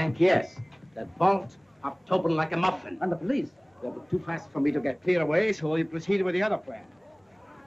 bank, yes. That vault, up open like a muffin. And the police? They'll be too fast for me to get clear away, so we proceeded with the other plan.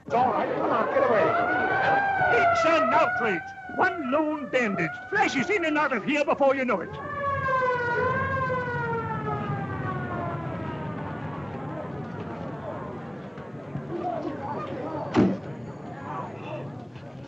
It's all right. Come on, get away. It's an outrage. One lone bandit flashes in and out of here before you know it.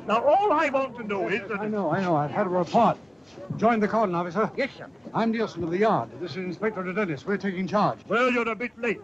Now, all I want to know is that... I know, I know. I've had a report. Join the cordon, officer. Yes, sir. I'm Nielsen of the yard. This is Inspector Dennis. We're taking charge. Well, you're a bit late.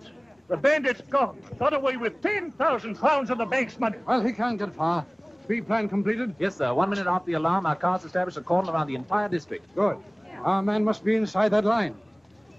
The bandit's gone. Got away with 10,000 pounds of the bank's money. Well, he can't get far. Speed plan completed? Yes, sir. One minute after the alarm, our cars established a cordon around the entire district. Good. Our man must be inside that line.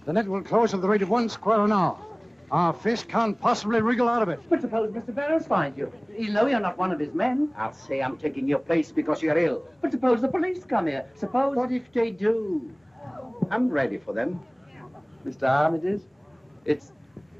The net will close at the rate of one square an hour. Our fish can't possibly wriggle out of it. But suppose Mr. Barrows finds you. He'll know you're not one of his men. I'll say I'm taking your place because you're ill. But suppose the police come here. Suppose... What if they do? I'm ready for them. Mr. Armides, it's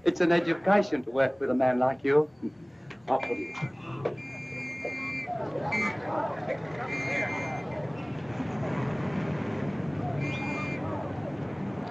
it's an education to work with a man like you. Off with you.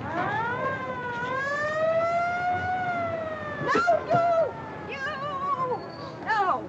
Ah! No, you! You! No!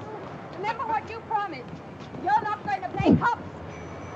Remember what you promised. You're not going to play cops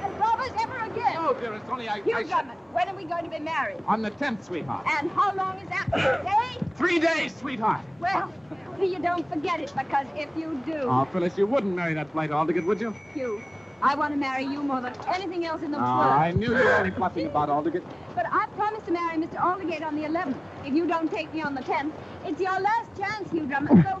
and robbers ever again. Oh, dearest, only I... You Drummond, when are we going to be married? On the 10th, sweetheart. And how long is that? Today? Three days, sweetheart. Well, see you don't forget it, because if you do, Oh, Phyllis, you wouldn't marry that blight Aldrich, would you? you, I want to marry you more than anything else in the Oh, world. I knew you were only bluffing about Aldrich. But I've promised to marry Mr. Aldergate on the 11th. If you don't take me on the 10th, it's your last chance, Hugh Drummond, so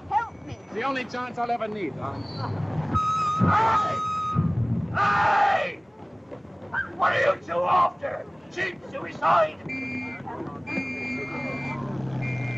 help me. It's The only chance I'll ever need, huh? Hey! Hey! What are you two after? Cheap suicide? You!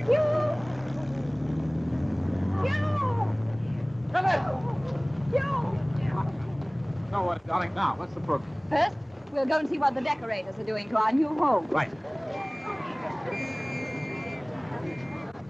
You! You! Darling, now, what's the program? First, we'll go and see what the decorators are doing to our new home. Right.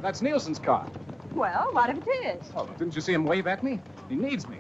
That's Nielsen's car. Well, what if it is? Oh, didn't you see him wave at me? He needs me.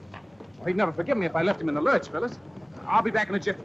Well, he'd never forgive me if I left him in the lurch, Phyllis. I'll be back in a jiffy.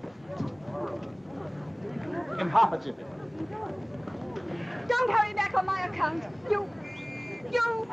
In half a jiffy. Don't hurry back on my account. You. You.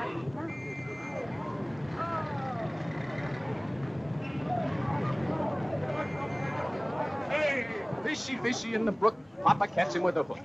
Hey, fishy, fishy in the brook. Papa catch him with a hook.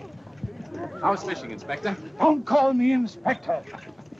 How's fishing, Inspector? Don't call me Inspector.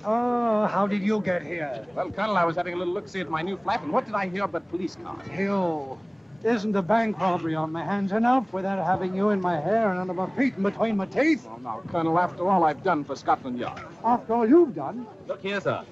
Oh, how did you get here? Well, Colonel, I was having a little look-see at my new flat, and what did I hear but police cars? You. Isn't a bank robbery on my hands enough without having you in my hair and under my feet and between my teeth? Well, now, Colonel, after all I've done for Scotland Yard. After all you've done, Look here, sir.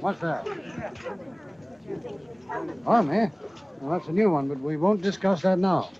what's that? Army? Well, that's a new one, but we won't discuss that now.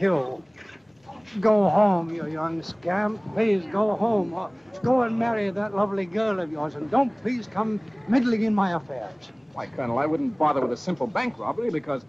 Go home, you young scamp. Please go home. Or go and marry that lovely girl of yours, and don't please come meddling in my affairs. Why, Colonel, I wouldn't bother with a simple bank robbery because,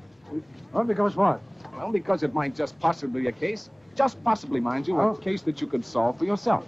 Well, because what? well, because it might just possibly be a case, just possibly, mind you, Oh. a case that you could solve for yourself.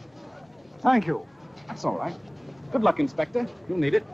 Thank you. That's all right. Good luck, Inspector. You'll need it.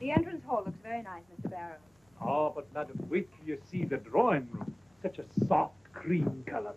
The entrance hall looks very nice, Mr. Barrow. Oh, but madam, wait till you see the drawing room. Such a soft cream color.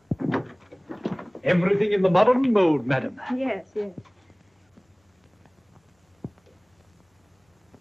Everything in the modern mode, madam. Yes, yes.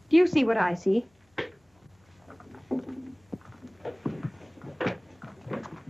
Do you see what I see?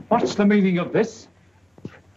What's the meaning of this?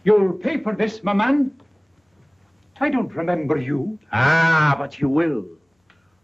You'll pay for this, my man? I don't remember you. Ah, but you will.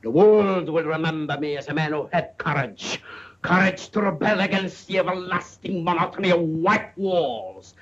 The world will remember me as a man who had courage, Courage to rebel against the everlasting monotony of white walls.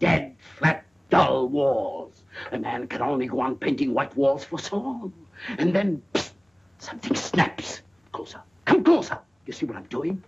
Dead, flat, dull walls. A man can only go on painting white walls for so long. And then, psst, something snaps. Closer. Come closer. You see what I'm doing?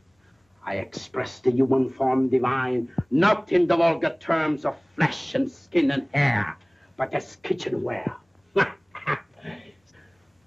I express the human form divine, not in the vulgar terms of flesh and skin and hair, but as kitchenware.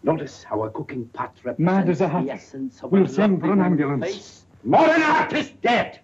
Notice how a cooking pot represents Mad as a hat. the essence of We'll a send for an ambulance. face. Modern art is dead.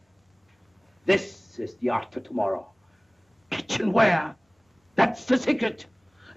This is the art of tomorrow. Kitchenware. That's the secret.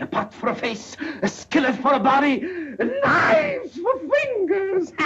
A pot for a face, a skillet for a body, knives for fingers.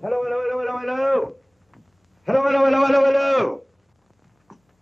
Hello, hello, hello, hello, hello. Hello, hello, hello, hello, hello.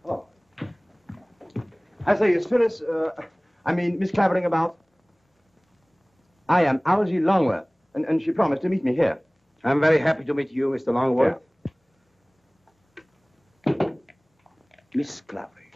Oh. I say, is Phyllis, uh, I mean, Miss Clavering about? I am Algy Longworth, and, and she promised to meet me here. I'm very happy to meet you, Mr. Longworth. Miss Clavering.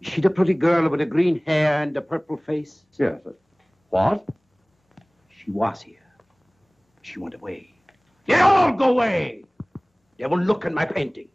Is she the pretty girl with the green hair and the purple face? Yes. uh, What? She was here. She went away. They all go away. They won't look at my painting.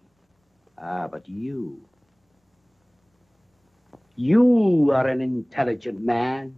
Ah, but you. You are an intelligent man.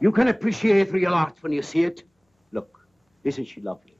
You can appreciate real art when you see it. Look, isn't she lovely?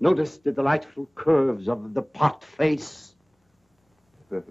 Notice the delightful curves of the pot face.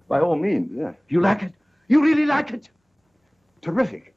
By all means, yeah. You like it? You really like it? Terrific.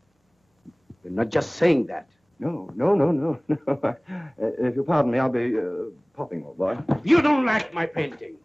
You're not just saying that. No, no, no, no, no. Uh, if you'll pardon me, I'll be uh, popping, old boy. You don't like my painting.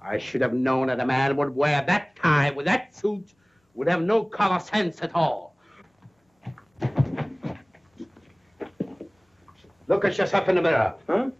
I should have known that a man would wear that tie with that suit would have no color sense at all. Look at yourself in the mirror. Huh?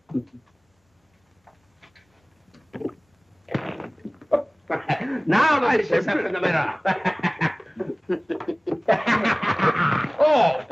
now look at yourself in the mirror. oh!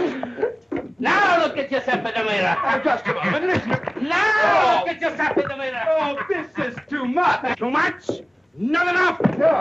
Now look at yourself in the mirror. Uh, just a moment, listen. Now oh. look at yourself in the mirror. Oh, this is too much. Too much? Not enough. No.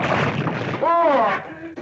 Oh,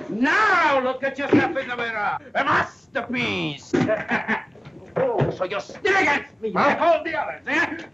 Now look at yourself in the mirror. A masterpiece. oh, so you're still against me, like all the others, eh?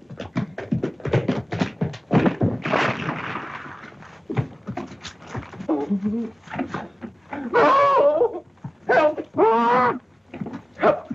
no! Help! Ah! Help!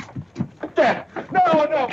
There! No, no!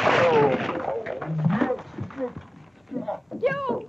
You!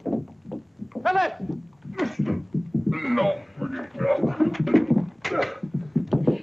No!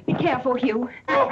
Be careful, Hugh. No!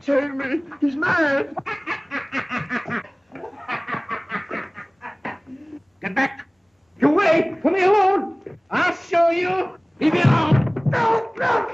Save me! He's mad! Get back. You wait. Leave me alone. I'll show you. Leave me alone. No! No!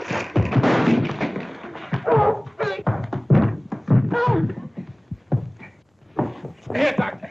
Here, doctor.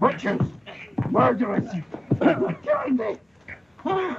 Butchers! Murderers! Killing me! Quiet.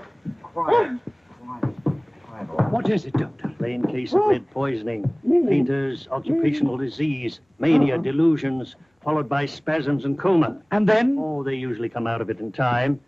What is it, Doctor? Plain case of lead poisoning. Painter's occupational disease, mania, uh-huh. delusions, followed by spasms and coma. And then? Oh, they usually come out of it in time.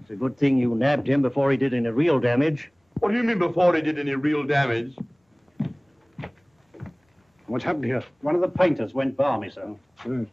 It's a good thing you nabbed him before he did any real damage. What do you mean before he did any real damage? What's happened here? One of the painters went balmy, sir. Hmm.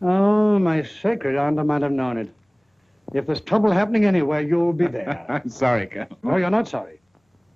Oh, my sacred aunt, I might have known it. If there's trouble happening anywhere, you'll be there. I'm sorry, Colonel. no, you're not sorry.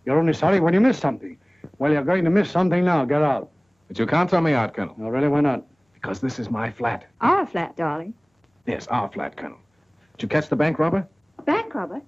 You're only sorry when you miss something. Well, you're going to miss something now. Get out. But you can't throw me out, Colonel, No, really, why not? because this is my flat. Our flat, darling. Yes, our flat, Colonel. Did you catch the bank robber? Bank robber?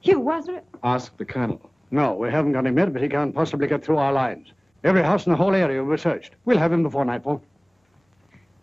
Hugh, was it? Ask the Colonel. No, we haven't got him yet, but he can't possibly get through our lines. Every house in the whole area will be searched. We'll have him before nightfall.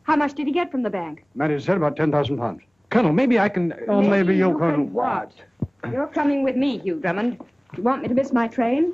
How much did he get from the bank? Matty said about 10,000 pounds. Colonel, maybe I can... Oh, maybe you can can what? You're coming with me, Hugh Drummond. You want me to miss my train?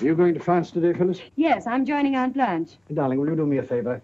Are you going to France today, Phyllis? Yes, I'm joining Aunt Blanche. Darling, will you do me a favor?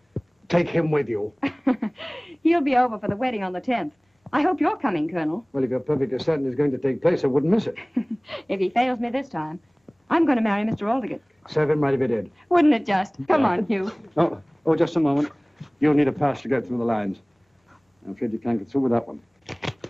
Take him with you. He'll be over for the wedding on the 10th. I hope you're coming, Colonel. Well, if you're perfectly certain it's going to take place, I wouldn't miss it. if he fails me this time, I'm going to marry Mr. Aldgate. Serve him right if he did. Wouldn't it just? Come on, Hugh. Oh, oh, just a moment. You'll need a pass to get through the lines. I'm afraid you can't get through with that one.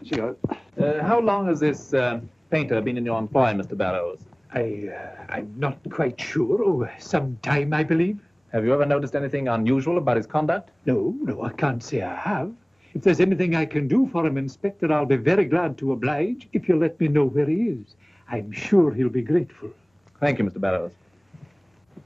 She goes. Uh, how long has this uh, painter been in your employ, Mr. Barrows? I, uh, I'm not quite sure. Oh, some time, I believe. Have you ever noticed anything unusual about his conduct? No, no, I can't say I have. If there's anything I can do for him, Inspector, I'll be very glad to oblige if you'll let me know where he is. I'm sure he'll be grateful. Thank you, Mr. Barrows.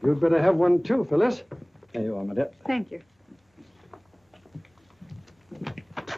You'd better have one too, Phyllis. There you are, my dear. Thank you.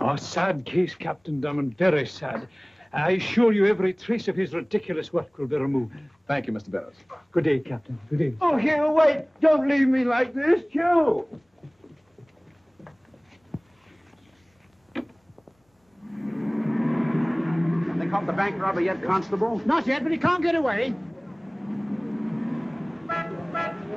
Oh, sad case, Captain Drummond, very sad. I assure you every trace of his ridiculous work will be removed. Thank you, Mr. Barrows. Good day, Captain. Good day. Oh, here, wait! Don't leave me like this, Hugh! They caught the bank robber yet, Constable? Not yet, but he can't get away.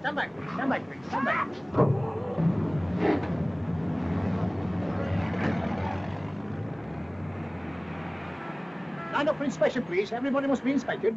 Stand back, stand back, Rick, stand back. Line up for inspection, please. Everybody must be inspected.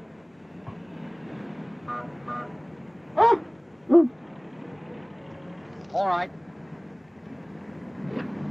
All right.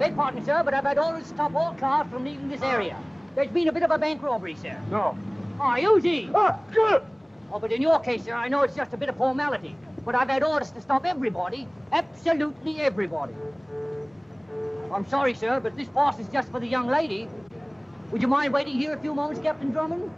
Beg pardon, sir, but I've had orders to stop all cars from leaving this area. There's been a bit of a bank robbery, sir. No. Oh, easy. Ah, good! Oh, but in your case, sir, I know it's just a bit of formality. But I've had orders to stop everybody. Absolutely everybody. I'm sorry, sir, but this pass is just for the young lady. Would you mind waiting here a few moments, Captain Drummond?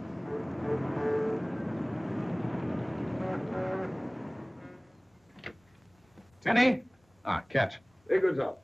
Tenny? Ah, catch. There goes up.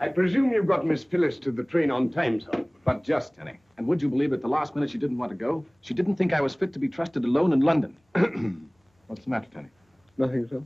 I presume you got Miss Phyllis to the train on time, sir. But just, Tenny. And would you believe it, the last minute she didn't want to go? She didn't think I was fit to be trusted alone in London. What's the matter, Tenny? Nothing, sir.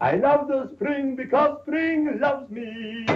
I love the spring because spring loves me.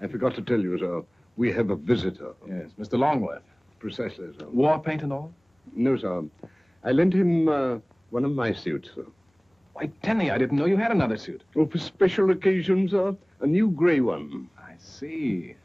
I forgot to tell you, sir. We have a visitor. Yes, Mr. Longworth. Precisely, sir. War paint and all? No, sir. I lent him uh, one of my suits, sir. Why, Tenny, I didn't know you had another suit. Oh, for special occasions, sir. A new grey one. I see.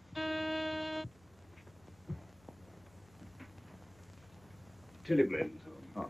Tilly sir. Oh.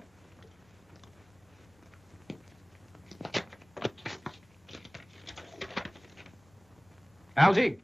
Algy!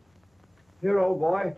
Here, old boy.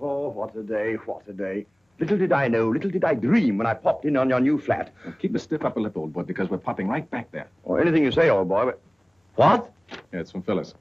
Oh, what a day, what a day. Little did I know, little did I dream when I popped in on your new flat. Now, keep a stiff upper lip, old boy, because we're popping right back there. Or anything you say, old boy, but... What? Yeah, it's from Phyllis.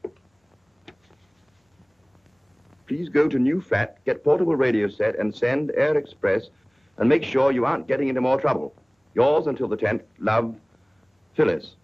Please go to new flat, get portable radio set, and send Air Express, and make sure you aren't getting into more trouble. Yours until the 10th, love, Phyllis.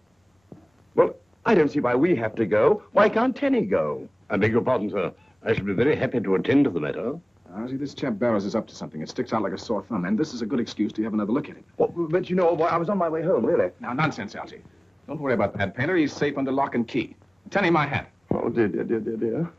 Well, I don't see why we have to go. Why can't Tenny go? I beg your pardon, sir. I shall be very happy to attend to the matter. Ah, Algy, this chap Barrows is up to something. It sticks out like a sore thumb, and this is a good excuse to have another look at him. Well, but you know, boy, I was on my way home, really. Now, nonsense, Algy. Don't worry about that painter. He's safe under lock and key. Tenny, my hat. Oh, dear, dear, dear, dear, dear.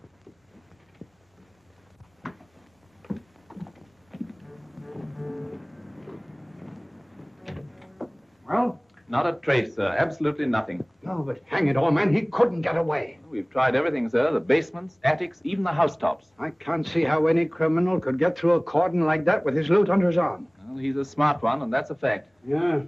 Well? Not a trace, sir. Absolutely nothing. No, but hang it all, man, he couldn't get away. We've tried everything, sir. The basements, attics, even the housetops. I can't see how any criminal could get through a cordon like that with his loot under his arm. Well, he's a smart one, and that's a fact. Yeah.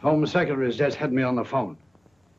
Home Secretary's just had me on the phone.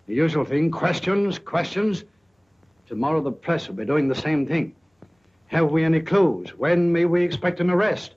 The usual thing, questions, questions. Tomorrow the press will be doing the same thing. Have we any clues? When may we expect an arrest?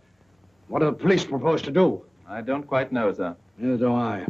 What do the police propose to do? I don't quite know, sir. Neither do I.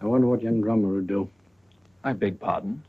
I wonder what young Drummond would do. I beg pardon.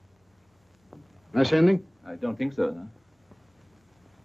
Can I anything? I don't think so, sir.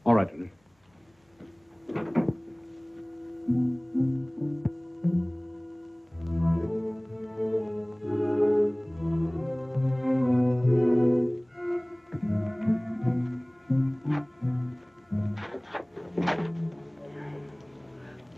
All right.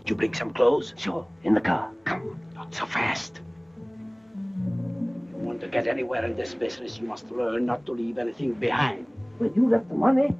Did you bring some clothes? Sure. In the car. Come, not so fast. If You want to get anywhere in this business, you must learn not to leave anything behind. Well, you left the money.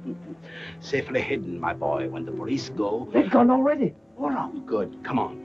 Safely hidden, my boy. When the police go... They've gone already. All right. Good. Come on.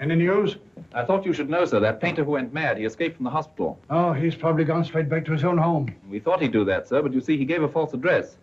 Any news? I thought you should know, sir. That painter who went mad, he escaped from the hospital. Oh, he's probably gone straight back to his own home. We thought he'd do that, sir, but you see, he gave a false address.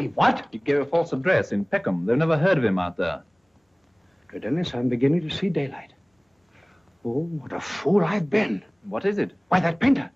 He what? He gave a false address in Peckham. They've never heard of him out there. Dennis, I'm beginning to see daylight. Oh, what a fool I've been. What is it? Why, that painter.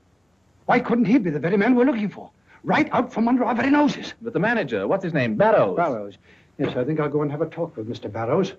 Why couldn't he be the very man we're looking for? Right out from under our very noses. But the manager, what's his name? Barrows. Barrows. Yes, I think I'll go and have a talk with Mr. Barrows.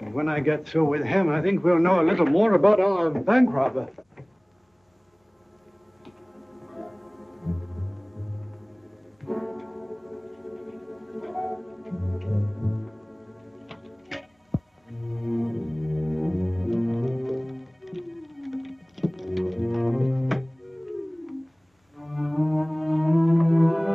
And when I get through with him, I think we'll know a little more about our bank robber.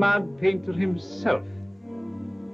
Mad painter himself.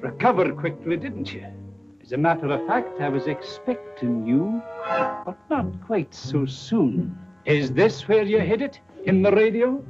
Recovered quickly, didn't you? As a matter of fact, I was expecting you, but not quite so soon. Is this where you hid it? In the radio?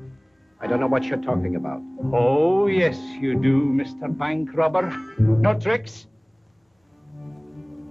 I don't know what you're talking about. Oh, yes, you do, Mr. Bank Robber. No tricks?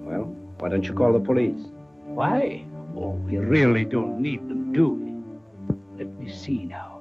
Well, why don't you call the police? Why? Oh, we really don't need them, do we? Let me see now.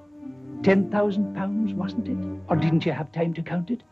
Ten thousand pounds, wasn't it? Or didn't you have time to count it?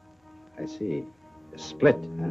I see. A split, huh?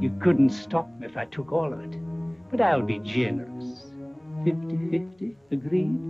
You couldn't stop me if I took all of it. But I'll be generous. Fifty-fifty, agreed?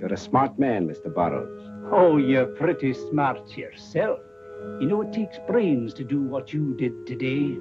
You're a smart man, Mr. Barrows. Oh, you're pretty smart yourself. You know it takes brains to do what you did today.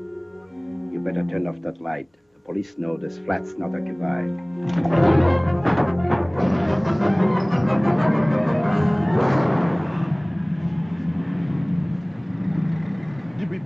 You better turn off that light. The police know this flat's not occupied.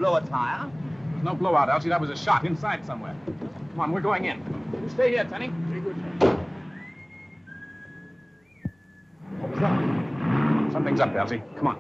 Blow a tire? There's no blowout, Algy. That was a shot inside somewhere. Come on, we're going in. You stay here, Tenny. Very good. What was that? Something's up, Algy. Come on.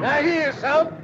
Now here, Soap.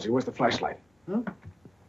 Algy, where's the flashlight? Huh?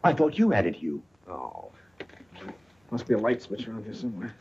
I thought you had it, Hugh. Oh. Must be a light switch around here somewhere.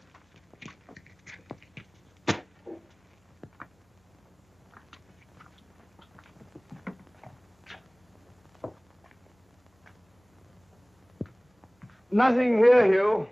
Nothing here, Hugh.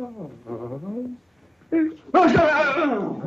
Oh. Oh,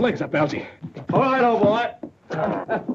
Legs up, Algy. All right, old boy. Yeah.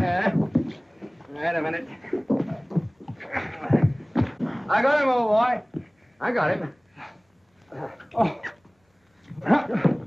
Uh, wait a minute. I got him, old boy. I got him. Oh.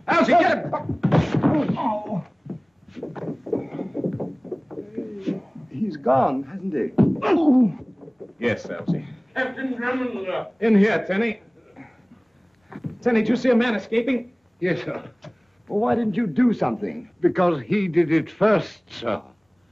Algy, get him! Oh. He's gone, hasn't he? Oh. Yes, Algy. Captain Drummond. In here, Tenny. Tenny, did you see a man escaping? Yes, sir. Well, why didn't you do something? Because he did it first, sir.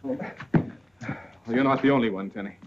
Well, you're not the only one, Tenny.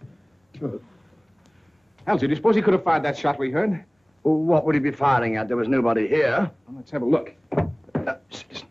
Algy, do you suppose he could have fired that shot we heard? Well, what would he be firing at? There was nobody here. Well, let's have a look. Uh. Do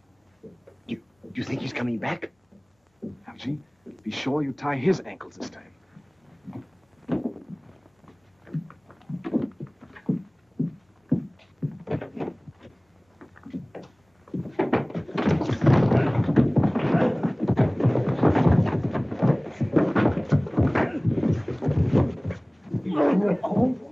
you, do you think he's coming back? Algy, be sure you tie his ankles this time.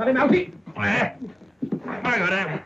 Got him, Algy? I got him.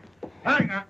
I got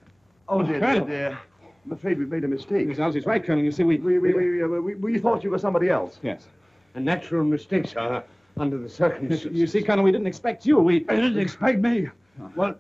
Oh, dear, dear, dear. I'm afraid we've made a mistake. Yes, Algy's right, Colonel. You see, we... We, we, we, uh, we, we thought you were somebody else. Yes. A natural mistake, sir, under the circumstances. You see, Colonel, we didn't expect you. We... I didn't expect me. Well,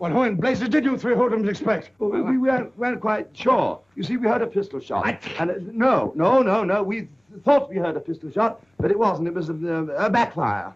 well, who in blazes did you three hoodlums expect? Well, we, we weren't, weren't quite sure. You see, we heard a pistol shot. And uh, no, no, no, no. We thought we heard a pistol shot, but it wasn't. It was a, a backfire.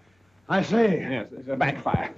I say. Yes, it's a backfire.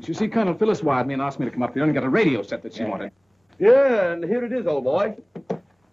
You see, Colonel Phyllis wired me and asked me to come up here and get a radio set that she wanted. Yeah, and here it is, old boy.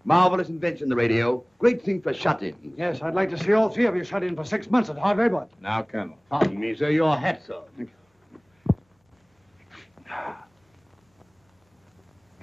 Marvelous invention, the radio. Great thing for shut-ins. Yes, I'd like to see all three of you shut in for six months at hard labor. Now, Colonel. Pardon me, sir. Your hat, sir.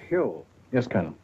Hugh, Yes, Colonel.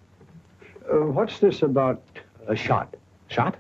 uh, what's this about a shot? Shot?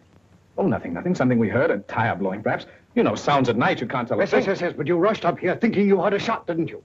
Oh, nothing, nothing. Something we heard. A tire blowing, perhaps. You know, sounds at night. You can't tell a Yes, thing. yes, yes, yes, but you rushed up here thinking you heard a shot, didn't you?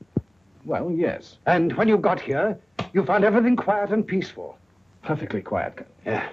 Well, yes. And when you got here, you found everything quiet and peaceful. Perfectly quiet. Yeah.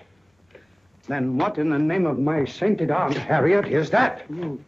Then what in the name of my sainted Aunt Harriet is that? Good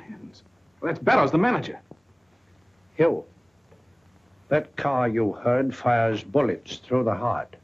heavens. Well, that's Barrows, the manager. Hugh, that car you heard fires bullets through the heart.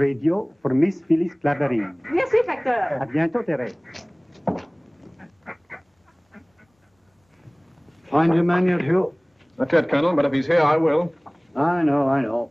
Radio for Miss Phyllis Clavering. Merci, facteur. À bientôt, Thérèse. Find your man yet, Hugh? Not yet, Colonel, but if he's here, I will. I know, I know.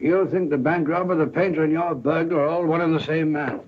You think the bank robber, the painter, and your burglar are all one and the same man.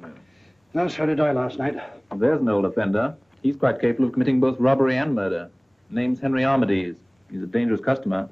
No, so did I last night. There's an old offender. He's quite capable of committing both robbery and murder. Name's Henry Armides. He's a dangerous customer.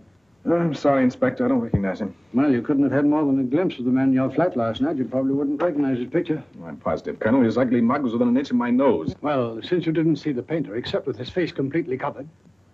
I'm sorry, Inspector. I don't recognize him. Well, you couldn't have had more than a glimpse of the man in your flat last night. You probably wouldn't recognize his picture. I'm positive, Colonel. His ugly mug was within an inch of my nose. Well, since you didn't see the painter, except with his face completely covered,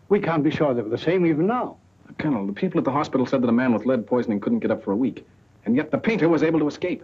we can't be sure they were the same even now. Colonel, the people at the hospital said that a man with lead poisoning couldn't get up for a week. And yet the painter was able to escape.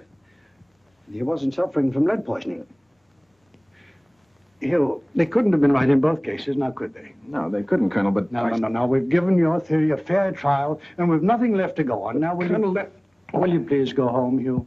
He wasn't suffering from lead poisoning. Hugh, they couldn't have been right in both cases, now could they? No, they couldn't, Colonel, but... No, I- no, no, no. We've given your theory a fair trial, and we've nothing left to go on. Now, will Colonel, you... that... Will you please go home, Hugh?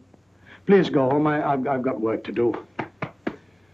Please go home. I, I've, I've got work to do.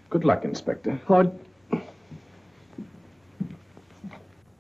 Good luck, Inspector. What?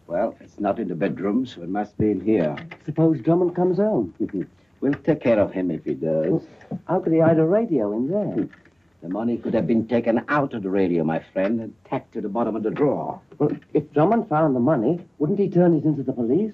Well, it's not in the bedroom, so it must be in here. Suppose Drummond comes home. We'll take care of him if he does. How could he hide a radio in there? The money could have been taken out of the radio, my friend, and tacked to the bottom of the drawer. Well, if Drummond found the money, wouldn't he turn it into the police?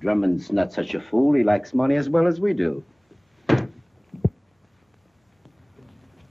Drummond's not such a fool. He likes money as well as we do.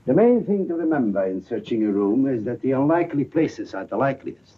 The main thing to remember in searching a room is that the unlikely places are the likeliest.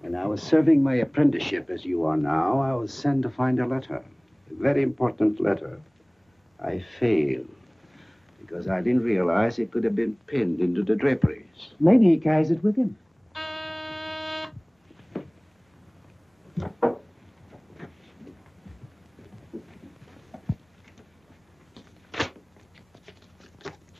When I was serving my apprenticeship as you are now, I was sent to find a letter. A very important letter. I failed because I didn't realize it could have been pinned into the draperies. Maybe he carries it with him.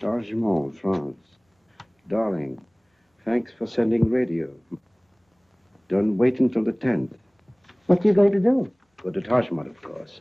Chargemont, France. Darling, thanks for sending radio. Don't wait until the 10th. What are you going to do? Go to Tajmut, of course.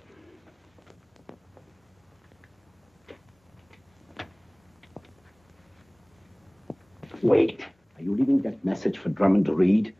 Wait. Are you leaving that message for Drummond to read?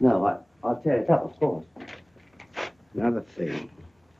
No, I, I'll tear it up, of course. Another thing.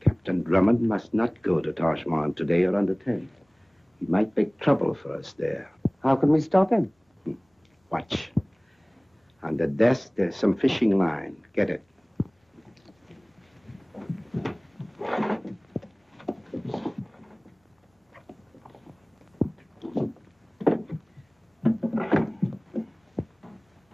Captain Drummond must not go to Tajmont today or on the 10th. He might make trouble for us there. How can we stop him? Hmm. Watch. On the desk, there's some fishing line. Get it.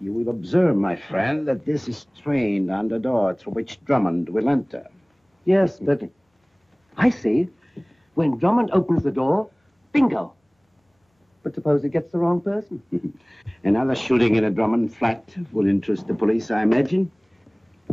You will observe, my friend, that this is trained on the door through which Drummond will enter. Yes, but I see. When Drummond opens the door, bingo. But suppose he gets the wrong person. Another shooting in a Drummond flat will interest the police, I imagine.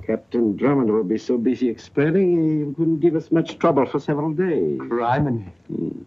Captain Drummond will be so busy explaining he couldn't give us much trouble for several days. Criminy. Hmm.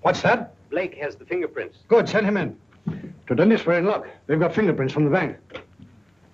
What's that? Blake has the fingerprints. Good, send him in. To Dennis, we're in luck. They've got fingerprints from the bank.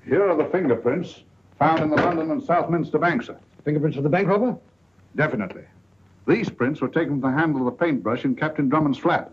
Here are the fingerprints found in the London and Southminster bank, sir. Fingerprints of the bank robber? Definitely. These prints were taken from the handle of the paintbrush in Captain Drummond's flat.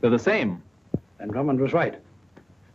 They're the same. And Drummond was right.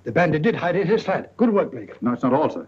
The bandit did hide in his flat. Good work, Blake. No, it's not all, sir.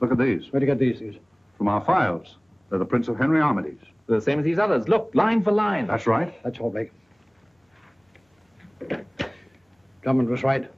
Look at these. Where'd you get these things? From our files. They're the prints of Henry Armides. They're the same as these others. Look, line for line. That's right. That's all, Blake. Drummond was right.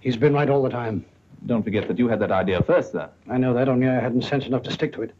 He's been right all the time. Don't forget that you had that idea first, sir. I know that, only I hadn't sense enough to stick to it.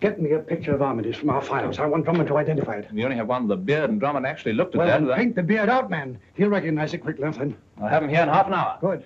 Get me a picture of Armides from our files. I want Drummond to identify it. We only have one with a beard, and Drummond actually looked at Well, that. then paint the beard out, man. He'll recognize it quickly enough, then. I'll have him here in half an hour. Good.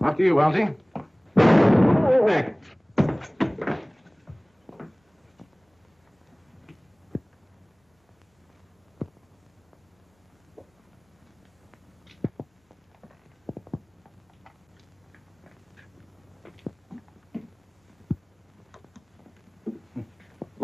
After you, Algy.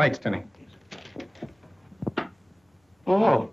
Lights, Tenny. Oh.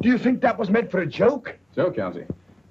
Do you think that was meant for a joke? Joke, Algy.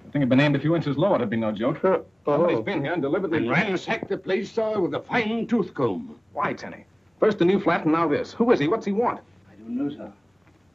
The thing had been aimed a few inches lower, it'd be no joke. Uh, Somebody's oh. been here and deliberately... And ransacked the place, sir, with a fine tooth comb. Why, Tenny? First the new flat and now this. Who is he? What's he want? I don't know, sir.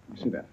Let me see that.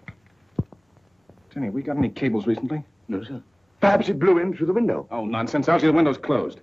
Tenny, we got any cables recently? No, sir. Perhaps it blew in through the window. Oh, nonsense. Algy, the window's closed.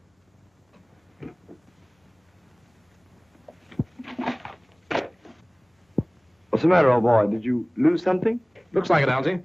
What's the matter, old boy? Did you lose something? Looks like it, Algy.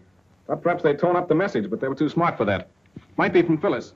Thought perhaps they'd torn up the message, but they were too smart for that. Might be from Phyllis.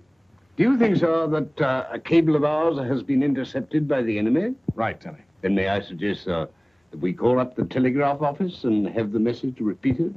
Do you think, sir, that uh, a cable of ours has been intercepted by the enemy? Right, Tenny. Then may I suggest, sir, that we call up the telegraph office and have the message repeated?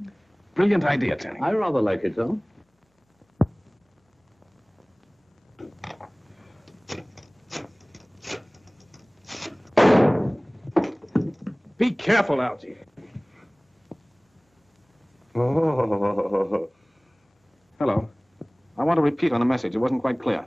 Brilliant idea, Tenny. I rather like it, sir. Be careful, Algy. Oh. Hello. I want to repeat on the message. It wasn't quite clear.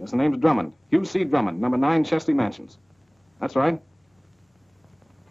Yes, the name's Drummond. Hugh C. Drummond, number 9 Chesley Mansions. That's right.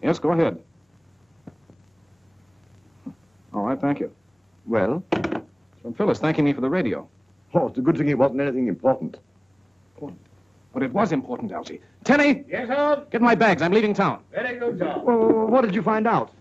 Yes, go ahead. All right, thank you. Well? It's from Phyllis thanking me for the radio. Oh, it's a good thing it wasn't anything important. But it was important, Algy. Tenny! Yes, sir. Get my bags. I'm leaving town. Very good, sir. Well, what did you find out?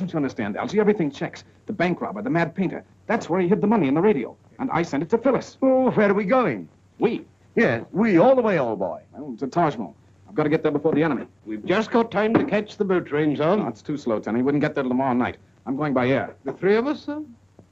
Don't you understand, Algy? Everything checks. The bank robber, the mad painter. That's where he hid the money in the radio. And I sent it to Phyllis. Oh, where are we going? We. Yes, we, all the way, old boy. Well, to Taj Mahal. I've got to get there before the enemy. We've just got time to catch the boat train, sir. No, oh, it's too slow, Tenny. We wouldn't get there till tomorrow night. I'm going by air. The three of us, sir?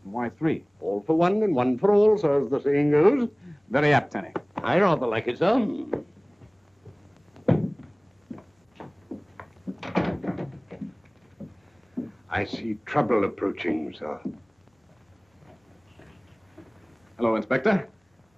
Why three? All for one and one for all, so as the saying goes. Very apt, Tenny. I rather like it, sir. I see trouble approaching, sir. Hello, Inspector.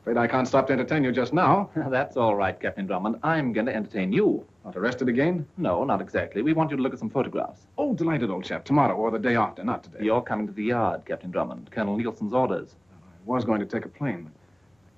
Afraid I can't stop to entertain you just now. That's all right, Captain Drummond. I'm going to entertain you. Not arrested again? No, not exactly. We want you to look at some photographs. Oh, delighted, old chap. Tomorrow or the day after, not today. You're coming to the yard, Captain Drummond. Colonel Nielsen's orders. I was going to take a plane.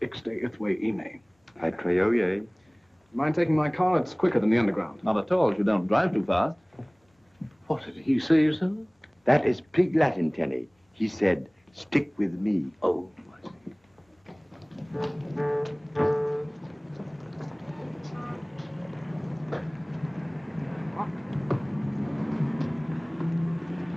Ixte Ithwe Ine. I trayoye. Oh, Mind taking my car? It's quicker than the underground. Not at all. If you don't drive too fast. What did he say, sir? That is pig Latin, Tenny. He said, stick with me. Oh,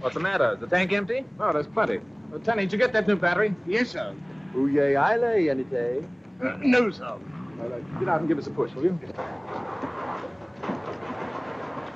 What's the matter? Is the tank empty? Oh, there's plenty. Uh, Tenny, did you get that new battery? Yes, sir. Uye ile, Yanite. Uh, no, sir. Uh, get out and give us a push, will you?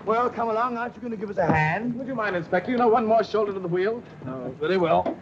Well, come along. Aren't you going to give us a hand? Would you mind, Inspector? You know, one more shoulder to the wheel. No, very well.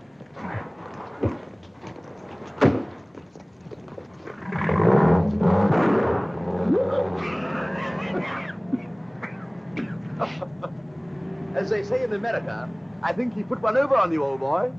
As they say in America, I think he put one over on you, old boy.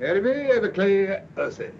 Hervé avec les Ursay.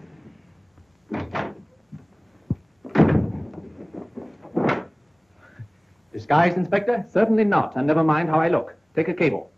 Disguised, Inspector? Certainly not. And never mind how I look. Take a cable.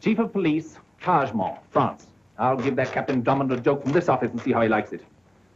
Chief of Police, Mahal, France. I'll give that Captain Drummond a joke from this office and see how he likes it.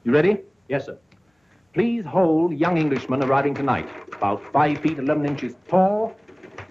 You ready? Yes, sir. Please hold young Englishman arriving tonight. About 5 feet 11 inches tall,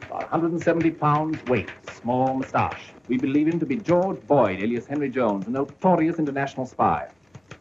about 170 pounds weight, small moustache. We believe him to be George Boyd, alias Henry Jones, a notorious international spy.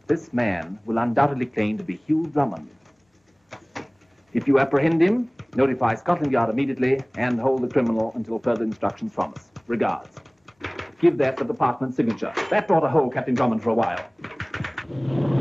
This man will undoubtedly claim to be Hugh Drummond. If you apprehend him, notify Scotland Yard immediately and hold the criminal until further instructions from us. Regards. Give that the department signature. That brought a hold Captain Drummond for a while.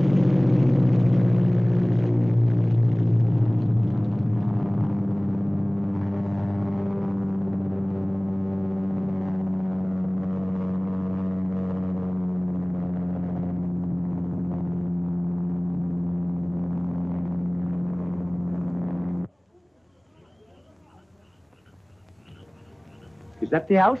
That the house?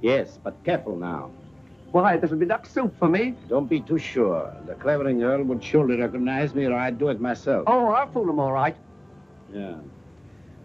Yes, but careful now. Why, this'll be duck soup for me. Don't be too sure. The Clavering Earl would surely recognize me, or I'd do it myself. Oh, I'll fool him all right. Yeah.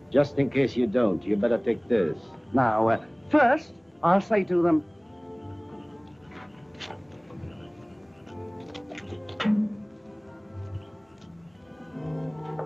Just in case you don't, you better take this. Now, uh, first, I'll say to them,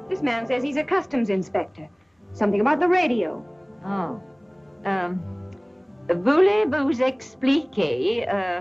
This man says he's a customs inspector. Something about the radio. Oh. Um, Voulez-vous expliquer euh,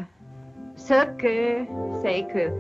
ce que c'est que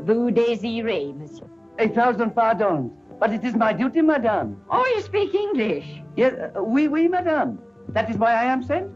vous désirez, monsieur? A thousand pardons, but it is my duty, madame. Oh, you speak English? Yes, uh, oui, oui, madame. That is why I am sent.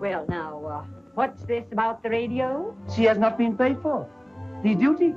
Well, now, uh, what's this about the radio? She has not been paid for. The duty.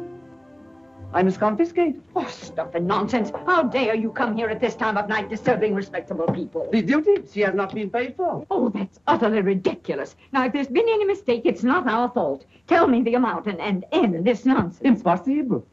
I must confiscate. Oh, stuff and nonsense. How dare you come here at this time of night disturbing respectable people? The duty she has not been paid for. Oh, that's utterly ridiculous. Now, if there's been any mistake, it's not our fault. Tell me the amount and, and end this nonsense. Impossible.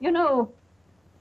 You know,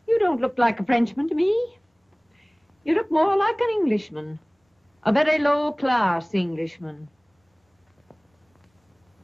you don't look like a Frenchman to me. You look more like an Englishman. A very low-class Englishman.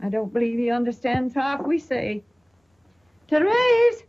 I don't believe he understands half we say. Therese!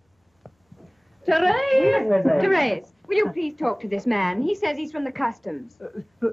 Therese! Therese, will you please talk to this man? He says he's from the customs.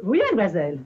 Oui, mademoiselle.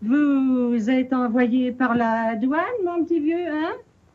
Vous êtes envoyé par la douane, mon petit vieux, hein?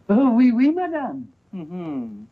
Oh, oui, oui, madame. Mhm.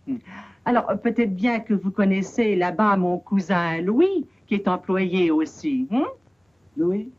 Alors, euh, peut-être bien que vous connaissez là-bas mon cousin Louis, qui est employé aussi. hein? Louis?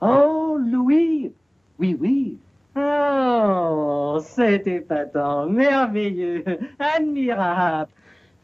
Oh, Louis. Oui, oui. Oh, c'est épatant, merveilleux, admirable.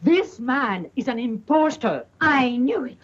This man is an impostor. I knew it.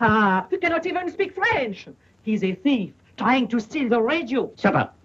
Ah, he cannot even speak French. He's a thief trying to steal the radio. Shut up.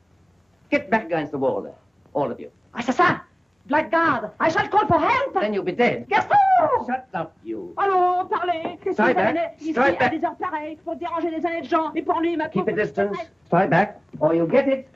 Get back against the wall there, all of you. Assassin! Blackguard! I shall call for help! Then you'll be dead. Gaston! Shut up, you. Allons, parlez! Qu'est-ce que vous ici à des heures pareilles pour déranger des honnêtes gens et pour lui, ma Keep a distance. Strike back, or you'll get it.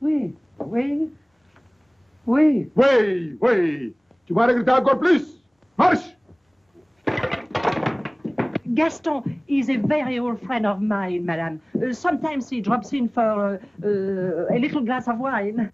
Oui, oui, oui. Oui, oui. Tu vas regretter encore plus. Marche! Gaston is a very old friend of mine, madame. Uh, sometimes he drops in for uh, uh, a little glass of wine.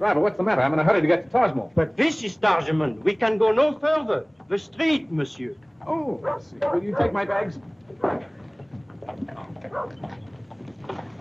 Driver, what's the matter? I'm in a hurry to get to Tajmol. But this is Tarjaman. We can go no further. The street, monsieur. Oh, I see. Will you take my bags?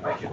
Thank you.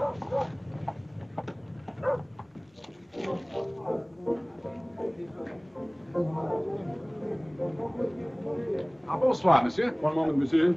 Ah, bonsoir, monsieur. One moment, monsieur.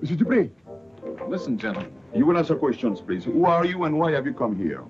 Monsieur Dupré, Listen, gentlemen. you will answer questions, please. Who are you and why have you come here?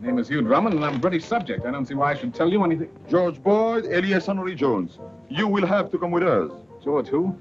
My name is Hugh Drummond, and I'm a British subject. I don't see why I should tell you anything. George Boyd, Elias Henry Jones. You will have to come with us. George who?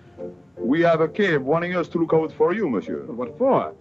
We have a cave wanting us to look out for you, monsieur. What for?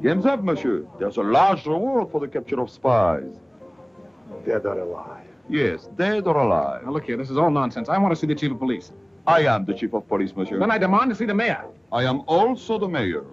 Game's up, monsieur. There's a large reward for the capture of spies. Dead or alive? Yes, dead or alive. Now, look here, this is all nonsense. I want to see the chief of police. I am the chief of police, monsieur. Then I demand to see the mayor. I am also the mayor.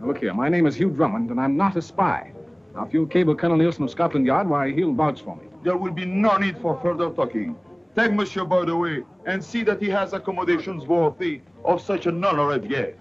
Now, look here, my name is Hugh Drummond, and I'm not a spy. Now, if you'll cable Colonel Nielsen of Scotland Yard, why, he'll vouch for me. There will be no need for further talking. Take Monsieur Boyd away and see that he has accommodations worthy of such an honored guest.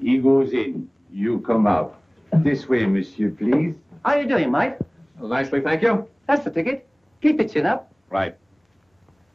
He goes in. You come out. This way, monsieur, please. How you doing, mate? nicely, thank you. That's the ticket. Keep it chin up. Right.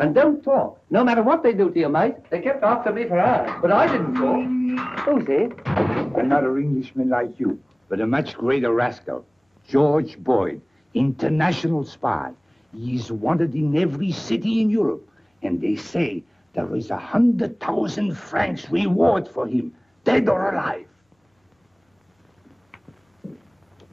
And don't talk. No matter what they do to you, mate. They kept after me for hours, but I didn't talk. Who's he? Another Englishman like you, but a much greater rascal. George Boyd, international spy. He's wanted in every city in Europe. And they say there is a hundred thousand francs reward for him, dead or alive.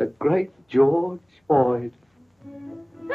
The great George Boyd.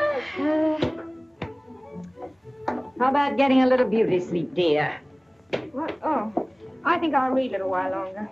How about getting a little beauty sleep, dear? What? Oh, I think I'll read a little while longer.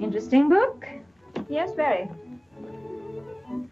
Interesting book. Yes, very.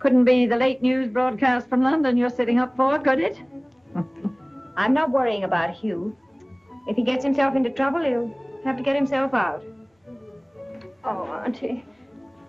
Couldn't be the late news broadcast from London you're sitting up for, could it? I'm not worrying about Hugh. If he gets himself into trouble, he'll have to get himself out. Oh, Auntie.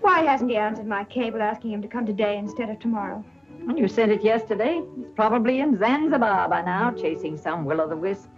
Why hasn't he answered my cable asking him to come today instead of tomorrow? When you sent it yesterday, he's probably in Zanzibar by now, chasing some will-o'-the-wisp.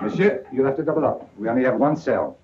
Monsieur, you'll have to double up. We only have one cell.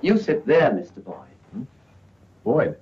You sit there, Mr. Boyd. Hmm? Boyd.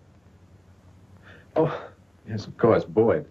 Oh, yes, of course, Boyd.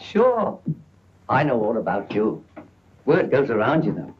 Sure. I know all about you. Word goes around, you know.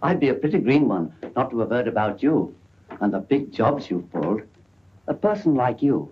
I'd be a pretty green one not to have heard about you and the big jobs you've pulled. A person like you,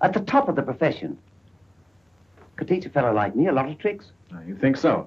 at the top of the profession, could teach a fellow like me a lot of tricks. Uh, You think so?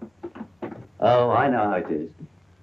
Oh, I know how it is.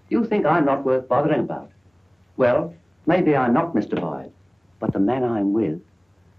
You think I'm not worth bothering about. Well, maybe I'm not, Mr. Boyd, but the man I'm with,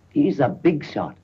he's a big shot.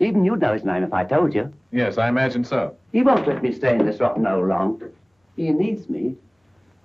Even you'd know his name if I told you. Yes, I imagine so. He won't let me stay in this rotten hole long. He needs me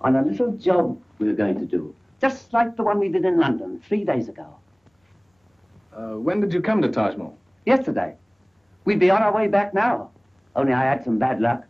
on a little job we were going to do, just like the one we did in London three days ago. Uh, when did you come to Taj Mahal? Yesterday. We'd be on our way back now. Only I had some bad luck.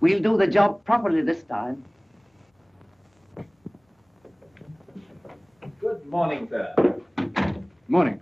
We'll do the job properly this time. Good morning, sir. Morning.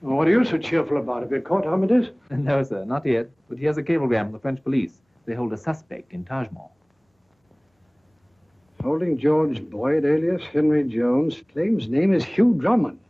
What are you so cheerful about? Have you caught Armitage? No, sir, not yet. But here's a cablegram from the French police. They hold a suspect in Taj Mahal. Holding George Boyd, alias Henry Jones, claims name is Hugh Drummond.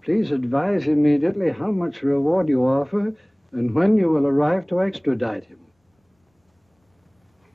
Please advise immediately how much reward you offer and when you will arrive to extradite him.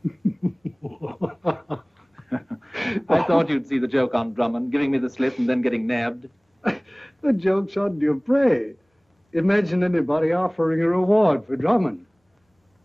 I thought you'd see the joke on Drummond, giving me the slip and then getting nabbed. The joke's on Dupre. Imagine anybody offering a reward for Drummond.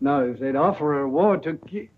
Now, if they'd offer a reward to keep...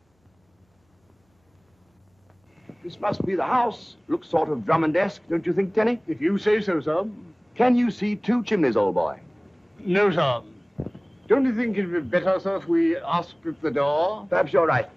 This must be the house. Looks sort of Drummond-esque, don't you think, Tenny? If you say so, sir. Can you see two chimneys, old boy? No, sir. Don't you think it'd be better, sir, if we asked at the door? Perhaps you're right.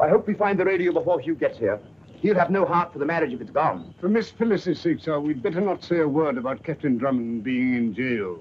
I hope we find the radio before Hugh gets here. He'll have no heart for the marriage if it's gone. For Miss Phyllis's sake, sir, we'd better not say a word about Captain Drummond being in jail.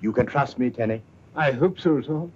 You can trust me, Tenny. I hope so, sir.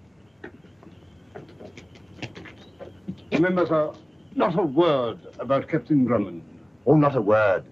Remember, sir, not a word about Captain Drummond. Oh, not a word.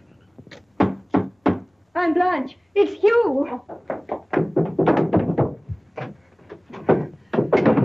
I'm Blanche. It's Hugh.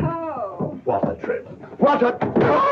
Oh. What a trip. What a...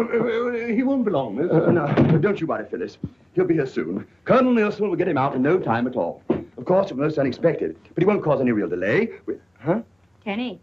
Uh, uh, uh, he won't be long, miss. Uh, no, don't you worry, Phyllis. He'll be here soon. Colonel Nielsen will get him out in no time at all. Of course, it was most unexpected, but he won't cause any real delay. We- Huh? Tenny,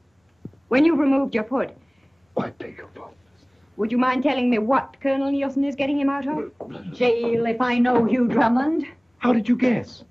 when you've removed your foot, oh, I beg your pardon. would you mind telling me what Colonel Nielsen is getting him out of? Jail if I know Hugh Drummond. How did you guess?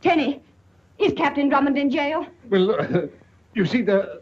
Tenny, is Captain Drummond in jail? Well, uh, you see, there,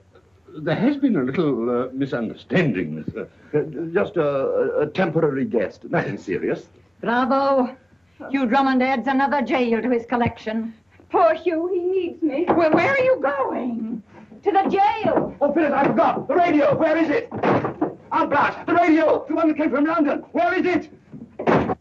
there has been a little uh, misunderstanding, miss. Uh, just a, a temporary guest, nothing serious. Bravo. Hugh Drummond adds another jail to his collection. Poor Hugh, he needs me. Well, where are you going? To the jail. Oh, Phyllis, I forgot. The radio, where is it? Aunt Blanche, the radio, the one that came from London. Where is it?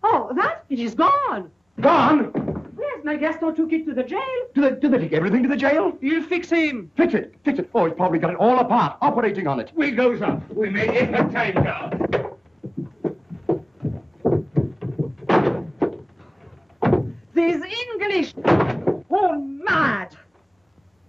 Oh, that? It is gone. Gone? Yes, my Gaston took it to the jail. Do they, do they take everything to the jail? You fix him. Fix it, fix it. Oh, he's probably got it all apart, operating on it. We go, sir. We may get a time guard. English, Oh, mad.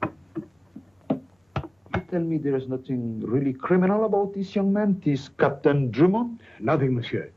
You tell me there is nothing really criminal about this young man, this Captain Drummond? Nothing, monsieur.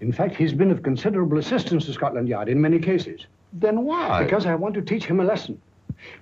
In fact, he's been of considerable assistance to Scotland Yard in many cases. Then why? Because I want to teach him a lesson.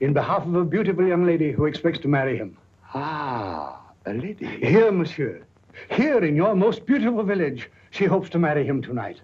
In behalf of a beautiful young lady who expects to marry him. Ah, a lady. Here, monsieur. Here in your most beautiful village, she hopes to marry him tonight.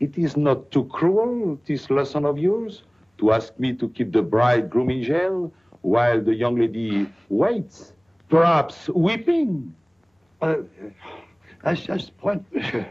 It is not too cruel, this lesson of yours, to ask me to keep the bridegroom in jail while the young lady waits, perhaps weeping. Uh, that's just the point, monsieur.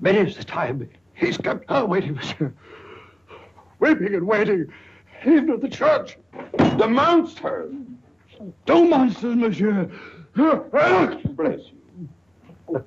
Many is the time he's kept her waiting, monsieur. Weeping and waiting, even at the church. The monster! Two monsters, monsieur. Bless you.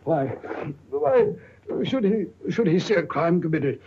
Why, why should he, should he see a crime committed?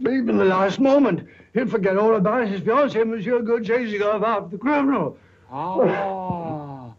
Even the last moment, he'll forget all about his fiancée, Monsieur, go chasing off after the criminal. Ah.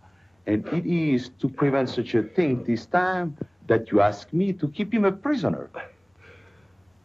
and it is to prevent such a thing this time that you ask me to keep him a prisoner.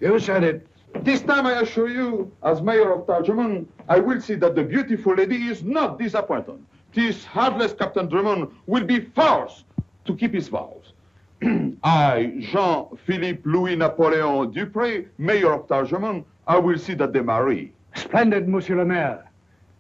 You said it. This time, I assure you, as mayor of Tarjaman, I will see that the beautiful lady is not disappointed. This heartless Captain Drummond will be forced to keep his vows. I, Jean-Philippe Louis Napoleon Dupré, mayor of Tarjaman, I will see that they marry. Splendid, Monsieur le Maire.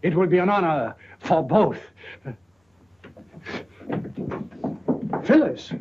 It will be an honor for both. Phyllis,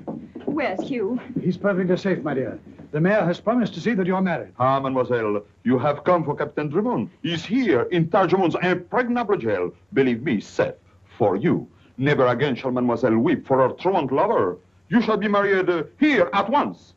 Where's Hugh? he's perfectly safe, my dear. The mayor has promised to see that you're married. Ah, mademoiselle, you have come for Captain Drummond. He's here in Tarjaman's impregnable jail. Believe me, safe for you. Never again shall mademoiselle weep for her truant lover. You shall be married uh, here at once.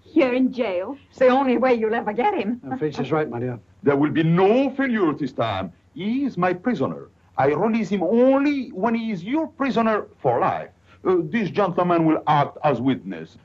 Here in jail. It's the only way you'll ever get him. Fitz is right, my dear. There will be no failure this time. He is my prisoner. I release him only when he is your prisoner for life. Uh, this gentleman will act as witness.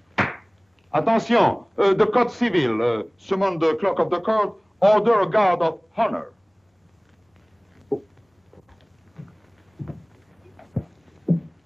Attention, uh, the code civil, uh, summon the clerk of the court, order a guard of honor.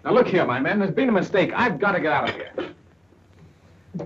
Now look here, my man. There's been a mistake. I've got to get out of here.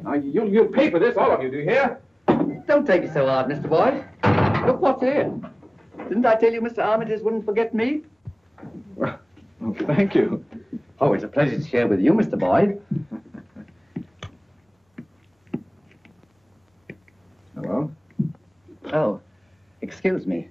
Now you'll you'll pay for this, all of you. Do you hear? Don't take it so hard, Mr. Boyd. Look what's here. Didn't I tell you Mr. Armitage wouldn't forget me? Well, thank you. Oh, it's a pleasure to share with you, Mr. Boyd. Hello. Oh, excuse me.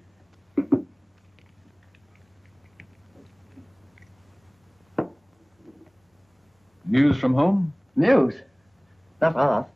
News from home? News? Not half.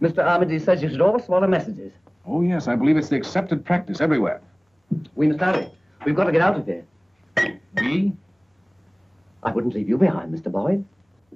Mr. Armitage says you should always swallow messages. Oh yes, I believe it's the accepted practice everywhere. We must hurry. We've got to get out of here. Me? I wouldn't leave you behind, Mr. Boyd.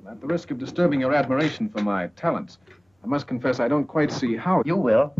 At the risk of disturbing your admiration for my talents, I must confess I don't quite see how. You will.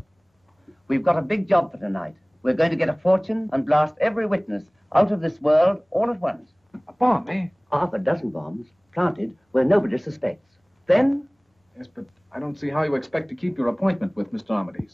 We've got a big job for tonight. We're going to get a fortune and blast every witness out of this world all at once. A bomb, eh? Half a dozen bombs planted where nobody suspects. Then Yes, but I don't see how you expect to keep your appointment with Mr. Armitage.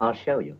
I'll show you.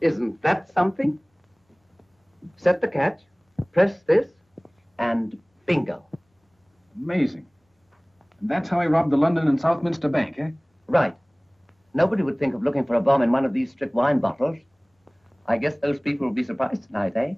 Isn't that something? Set the catch, press this, and bingo. Amazing. And that's how he robbed the London and Southminster Bank, eh? Right. Nobody would think of looking for a bomb in one of these strict wine bottles. I guess those people will be surprised tonight, eh?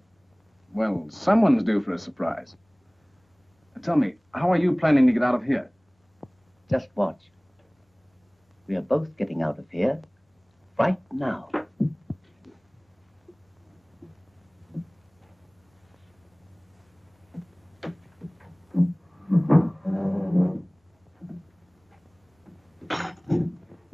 Well, someone's due for a surprise. Now, tell me, how are you planning to get out of here? Just watch. We are both getting out of here right now.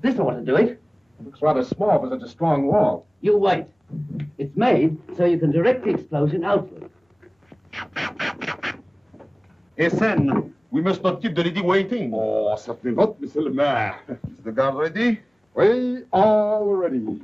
This ought to do it. It Looks rather small for such a strong wall. You wait. It's made so you can direct the explosion outward. Essen, we must not keep the lady waiting. Oh, certainly not, Monsieur le Maire. Is the guard ready? We are ready.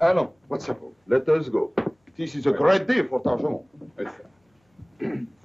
Allons, what's up? Let us go. This is a great day for Tarjamon. Yes, sir.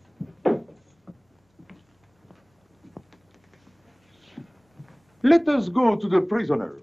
Let us go to the prisoner.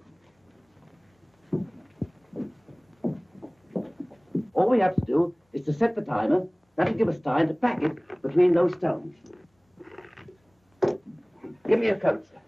All we have to do is to set the timer. That'll give us time to pack it between those stones. Give me a coat, sir.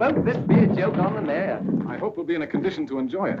Won't this be a joke on the mayor? I hope we'll be in a condition to enjoy it.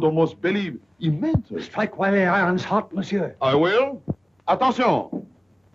would almost believe he meant it. Strike while the iron's hot, monsieur. I will. Attention!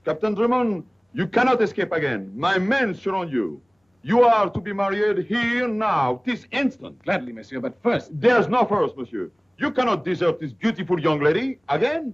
Captain Drummond, you cannot escape again. My men surround you. You are to be married here now, this instant. Gladly, monsieur, but first. There's no first, monsieur. You cannot desert this beautiful young lady again.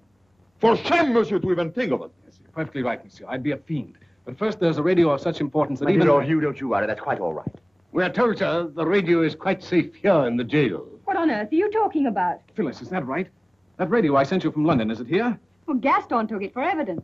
For shame, monsieur, to even think of it. Yes, you're perfectly right, monsieur. I'd be a fiend. But first, there's a radio of such importance that My even... dear old Hugh, don't you worry. That's quite all right. We are told, sir, the radio is quite safe here in the jail. What on earth are you talking about? Phyllis, is that right? That radio I sent you from London, is it here? Well, Gaston took it for evidence.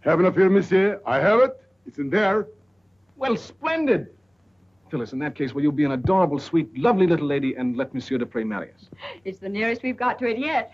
Have no fear, monsieur. I have it. It's in there. Well, splendid. Phyllis, in that case, will you be an adorable, sweet, lovely little lady and let Monsieur Dupre marry us? It's the nearest we've got to it yet.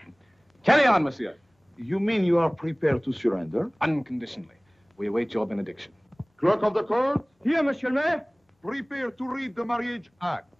Carry on, monsieur. You mean you are prepared to surrender? Unconditionally. We await your benediction. Clerk of the court, Here, monsieur le maire. prepare to read the marriage act.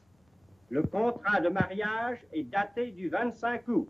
Le contrat de mariage est daté du 25 août.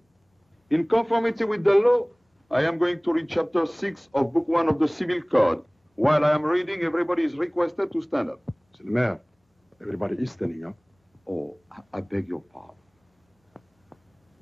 In conformity with the law, I am going to read chapter 6 of book 1 of the Civil Code. While I am reading, everybody is requested to stand up. Monsieur le maire, everybody is standing up. Oh, I- I beg your pardon.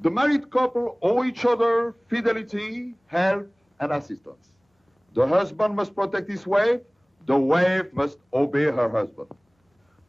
The married couple owe each other fidelity, help, and assistance. The husband must protect his wife. The wife must obey her husband.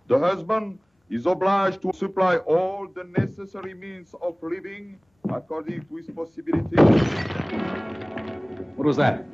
The husband is obliged to supply all the necessary means of living according to his possibilities. What was that?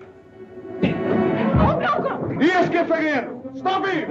He escaped again! Stop him!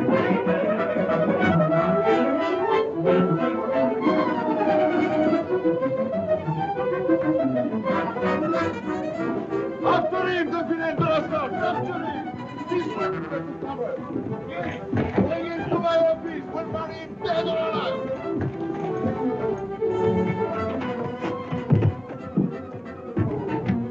After him, the villain rascal! After him! This one is going to cover. Marry him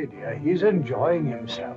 Don't dear. He's enjoying himself.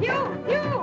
You! Hugh!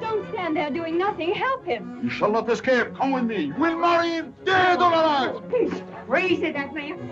Don't stand there doing nothing. Help him. You shall not escape. Come with me. We'll marry him dead or alive! He's crazy, that man.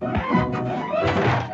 Captain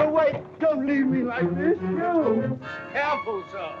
Oh, wait. Don't leave me like this. No. Careful, sir.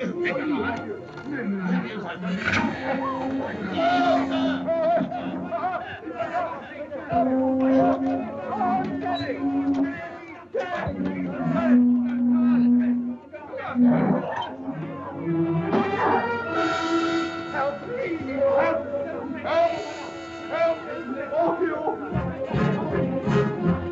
Help oh,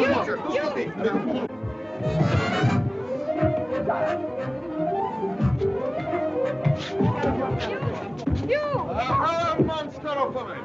Let's go get him, Roger. Let's go get him. Ah, monster of a man.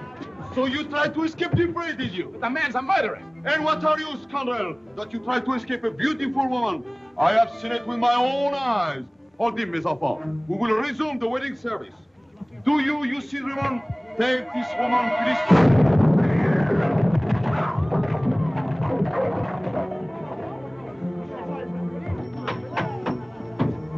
So you tried to escape the fray, did you? The man's a murderer. And what are you, scoundrel, that you tried to escape a beautiful woman? I have seen it with my own eyes. Hold him, mes enfants. We will resume the wedding service. Do you, you see, Raymond, take this woman to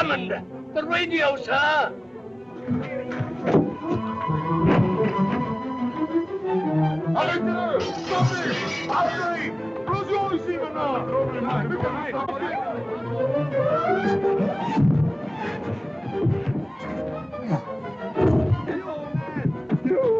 Captain Drummond, the radio, sir. Arrêtez-le Stoppez Arrêtez Explosion ici maintenant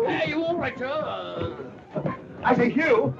Hey, you all right, sir? I say, Hugh!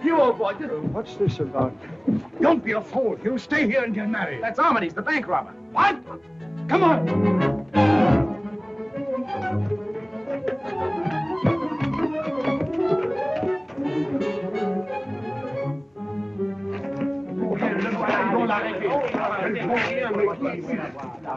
Hugh, old boy, just... What's this about? Don't be a fool, Hugh. Stay here and get married. That's Armitage, the bank robber. What? Come on!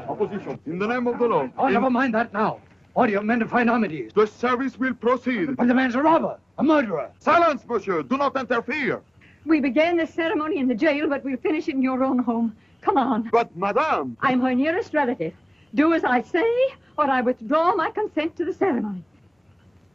Opposition. In the name of the law. Oh, never mind that now. What are you meant to find Armitage? The service will proceed. But the man's a robber, a murderer. Silence, monsieur. Do not interfere. We began the ceremony in the jail, but we'll finish it in your own home. Come on. But, madame... I'm her nearest relative. Do as I say, or I withdraw my consent to the ceremony.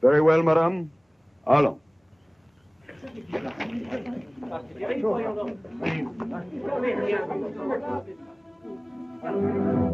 Very well, madame. Allons.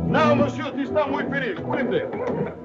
Now, monsieur, this time we finish. Put him there.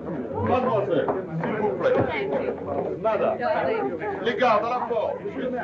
Mademoiselle, s'il vous plaît. Nada. Les gardes, à la porte. Nous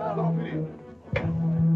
allons finir.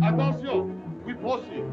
Attention, we proceed.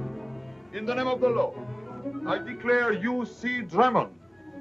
In the name of the law, I declare you C. Drummond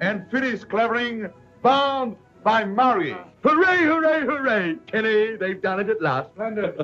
and Phyllis Clavering bound by marriage. Hooray, hooray, hooray! Kenny, they've done it at last. Splendid.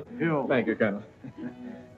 Thank you, Colonel.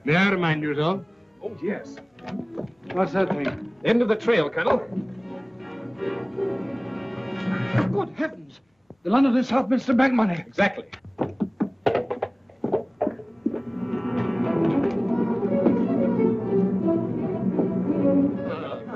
May I remind you, though? Oh, yes. What's that mean? End of the trail, Colonel. Good heavens! The London and Southminster bank money. Exactly.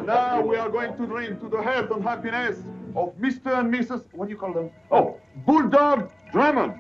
Now we are going to drink to the health and happiness of Mr. and Mrs. What do you call them? Oh, Bulldog Drummond.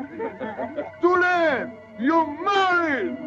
Tulane, you're married!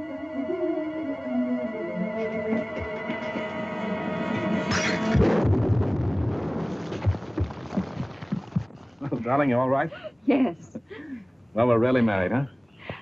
Well, darling, you all right? Yes. Well, we're really married, huh?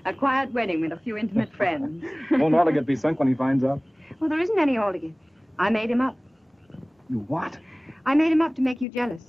A quiet wedding with a few intimate friends. Won't Aldergate be sunk when he finds out? Well, there isn't any Aldigan. I made him up. You what? I made him up to make you jealous.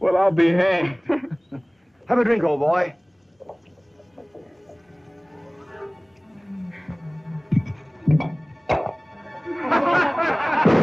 Well, I'll be hanged. Have a drink, old boy.